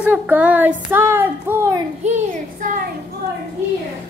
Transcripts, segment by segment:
What's up guys? Cyborn here! Cyborn here!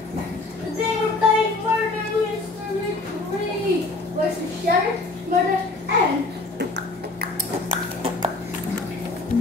Today we're playing Murder Mystery 3 versus Sheriff, Murder, and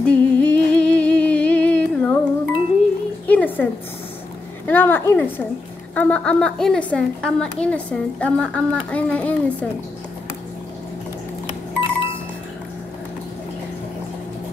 the lonely innocents. And I'm an innocent. I'm a, I'm a innocent. I'm a innocent. I'm a, I'm a, I'm a innocent.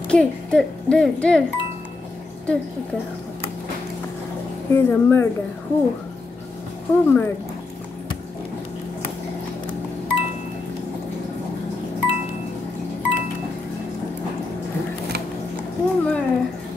Okay, there, there, there. There, okay. Here's a murder. Who? Who murdered? Who murdered?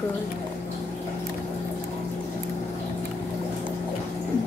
Guy?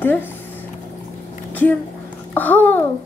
This? Kill? Oh!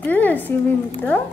This, you mean that?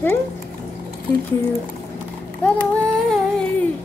This? He killed. Run away!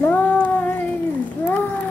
Lies! Lies!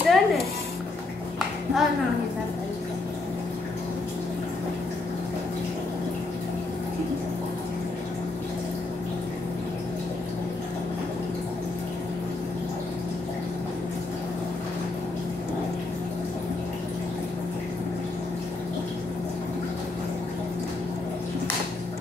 Done. Oh no, he's not done it.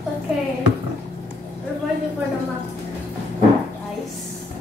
Okay. We're waiting for the map. Guys.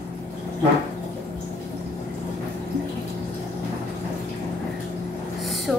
So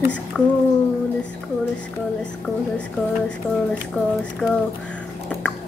let's go, let's go, let's go, let's go, let's go, let's go, let's go, let's go.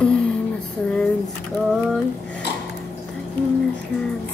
Innocence, God. Innocence.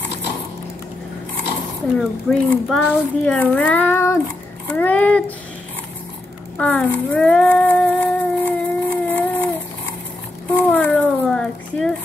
Gonna bring Baldi around. Rich. I'm rich. Who are Robux? You?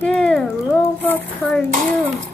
Here, Robux for you.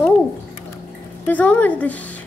Oh, there's always the.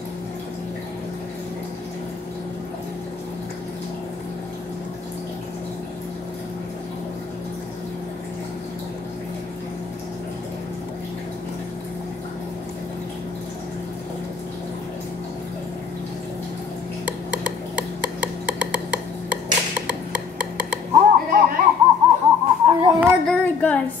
Murderer, guys.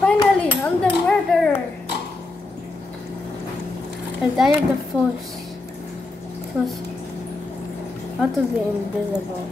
Finally, I'm the murderer. And I have the force. Force. How to be invisible.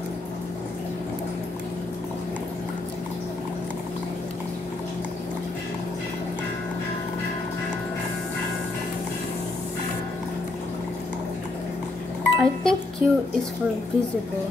I think Q is for visible.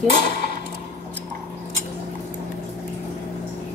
Q?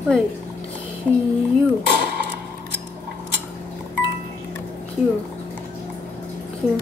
Wait, Q. Q. Q.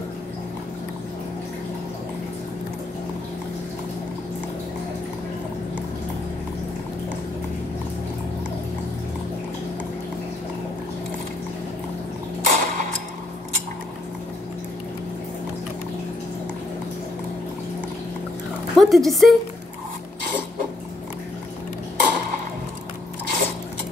What did you say?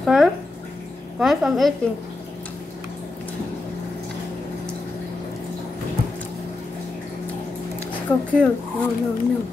Okay. Guys, I'm eating. Go kill. No, no, no.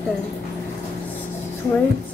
Okay. Sweet.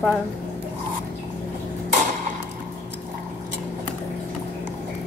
Bad.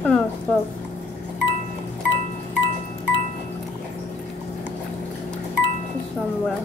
Oh, both. Somewhere.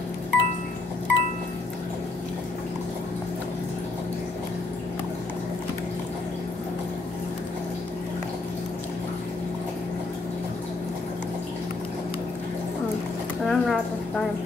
I'm not this time.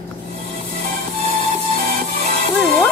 Wait, what?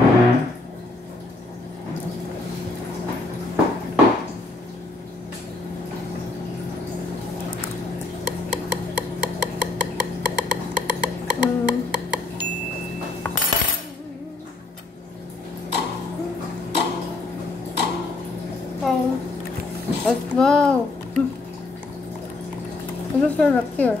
I'm just gonna up here.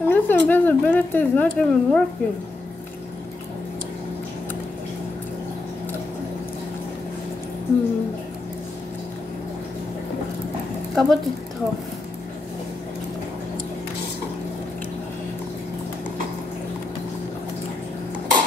And this invisibility is not even working. Hmm. Kapot ito.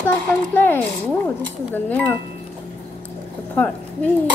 Plug and play. Ooh, this is the of the part. Whee.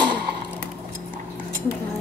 Okay.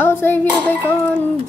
I'll save you, Bacon.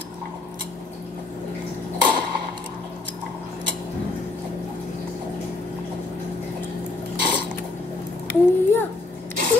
Yeah.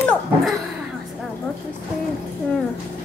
No. Ah, Stop. What's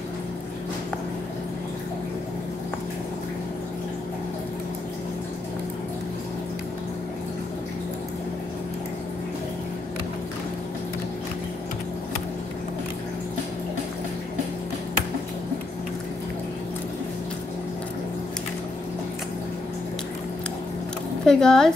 Okay, guys.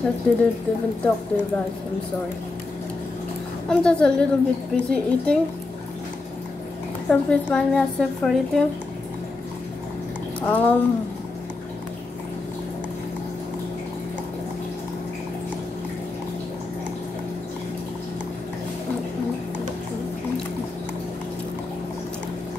Just didn't even talk to you guys. I'm sorry. I'm just a little bit busy eating. So please mind me accept for eating. Um.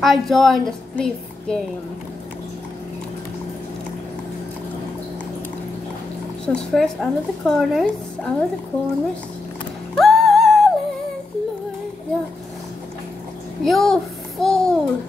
I joined the split game. So first out of the corners, out of the corners. Hallelujah. You fool.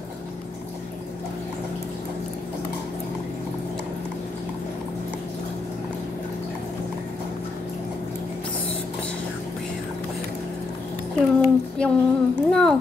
No.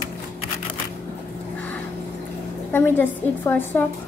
Let me just eat for a sec.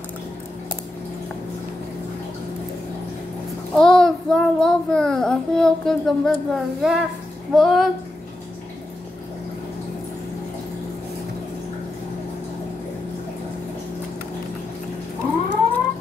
Oh, all over. I feel good the burger. Yes, boy.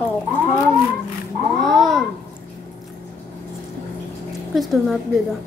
Oh, come on. Please do not do that.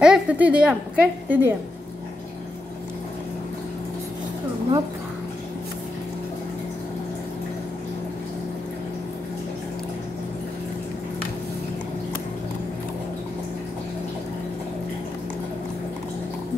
Hey, the TDM, okay? TDM.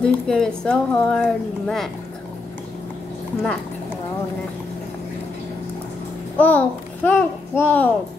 This game is so hard. Mac. Mac. Oh, no. Oh, so close.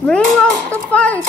Ring off the fight!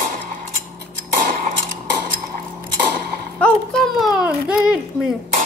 Oh, come on, get me!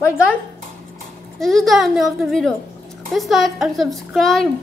Wait guys, this is the end of the video. Please like and subscribe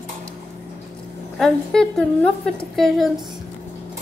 and hit the notifications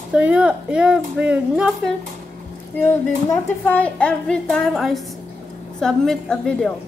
so you you'll be nothing you'll be notified every time I submit a video.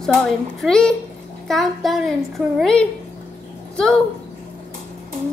So in three, countdown in three, two,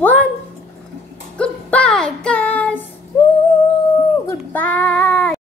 one. Goodbye, guys. Woo! Goodbye.